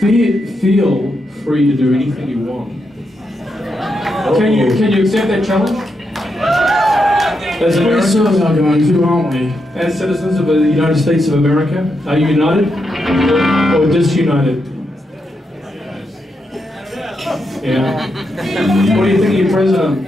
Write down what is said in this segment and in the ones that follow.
Feel, feel free to do anything you want. Can you can you accept that challenge? As Americans, certainly are going to, aren't we? as citizens of the United States of America, are you united or disunited? Yeah. What do you think of your president?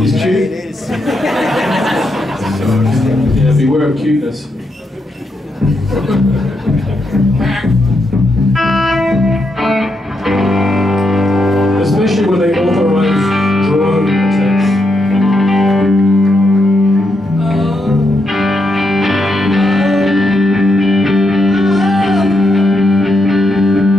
He's cute. Yeah, beware of cuteness. Especially when they authorize drone attacks.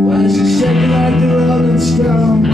Why shaking like the? Rolling Stones?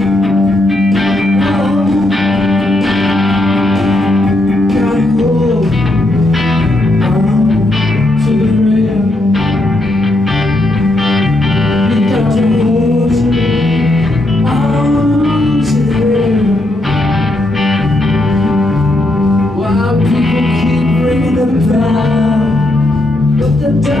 Ringing the bell, but the door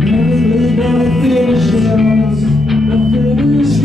Never, never finishes. Nothing is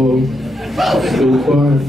Uh-oh. Still quiet.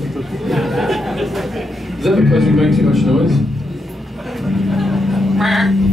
Is that because we make too much noise?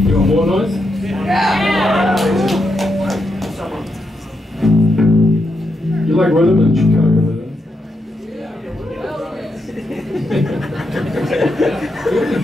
You want more noise? Yeah. You like rhythm and Chicago rhythm?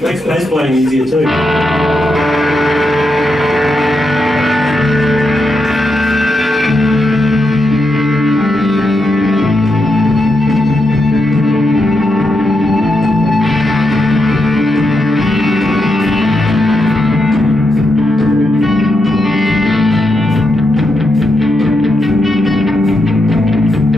Makes bass playing easier too.